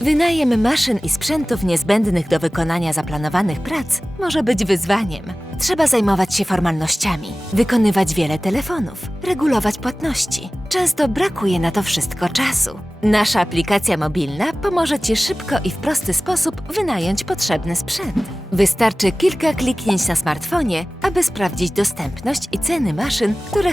Wynajem maszyn i sprzętów niezbędnych do wykonania zaplanowanych prac może być wyzwaniem. Trzeba zajmować się formalnościami, wykonywać wiele telefonów, regulować płatności. Często brakuje na to wszystko czasu. Nasza aplikacja mobilna pomoże Ci szybko i w prosty sposób wynająć potrzebny sprzęt. Wystarczy kilka kliknięć na smartfonie, aby sprawdzić dostępność i ceny maszyn, które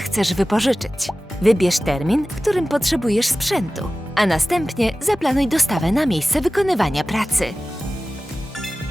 chcesz wypożyczyć. Wybierz termin, w którym potrzebujesz sprzętu, a następnie zaplanuj dostawę na miejsce wykonywania pracy.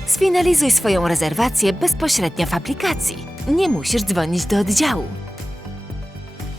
Sfinalizuj swoją rezerwację bezpośrednio w aplikacji. Nie musisz dzwonić do oddziału.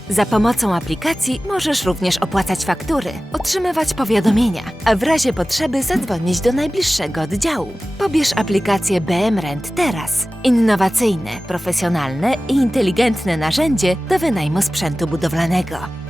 Za pomocą aplikacji możesz również opłacać faktury, otrzymywać powiadomienia, a w razie potrzeby zadzwonić do najbliższego oddziału. Pobierz aplikację BM Rent teraz. Innowacyjne, profesjonalne i inteligentne narzędzie do wynajmu sprzętu budowlanego.